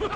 卧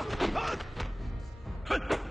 啊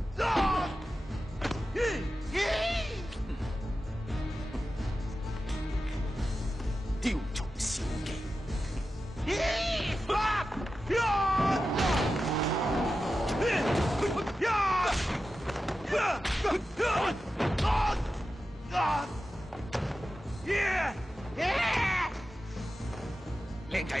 练仔，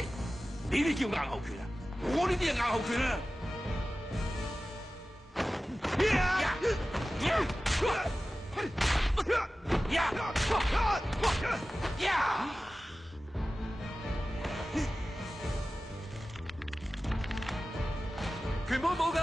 你呢叫硬后拳啊？我呢啲系硬后拳啊！拳包冇噶。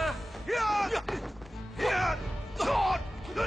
呢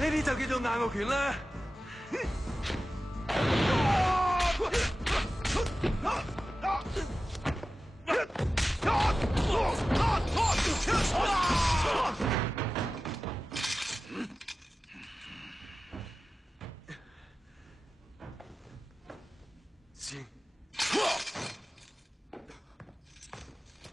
啲就叫做硬卧拳啦。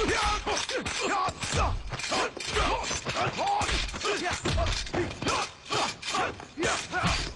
一二三四一四一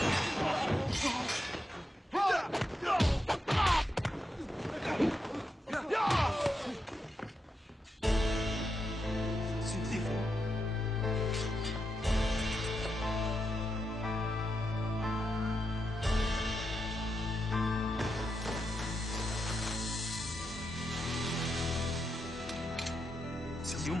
小敏，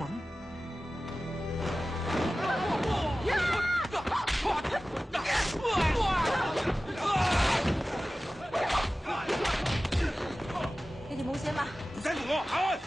你哋冇事嘛？唔使同我，行威，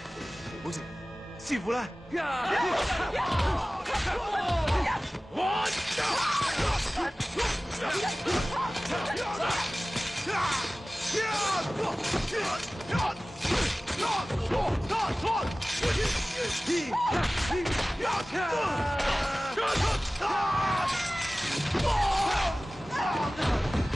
冇事，師傅啦。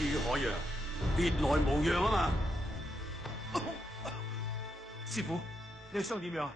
于海洋，别来无恙啊嘛！师傅，你的伤点样？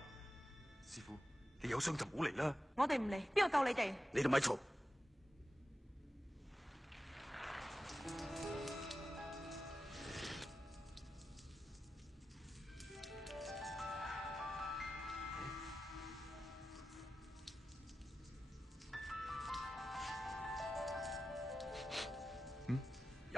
师傅。你有伤就唔好嚟啦！我哋唔嚟，边个救你哋？你哋咪嘈！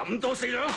饮多四两。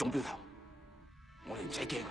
总镖头，我哋唔使惊，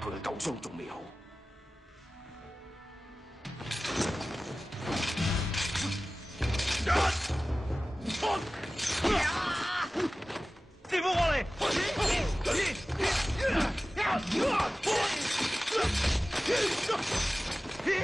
佢佢嘅旧伤仲未好。